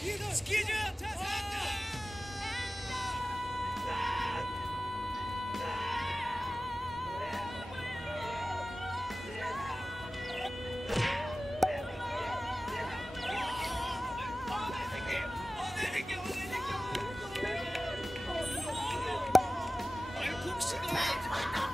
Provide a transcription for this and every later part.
스키즈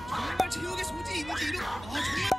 정말 제육의 소질이 있는지 이런 아 정말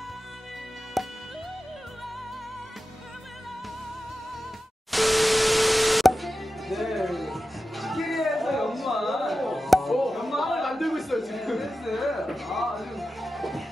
지금. 댄스. 아, 아.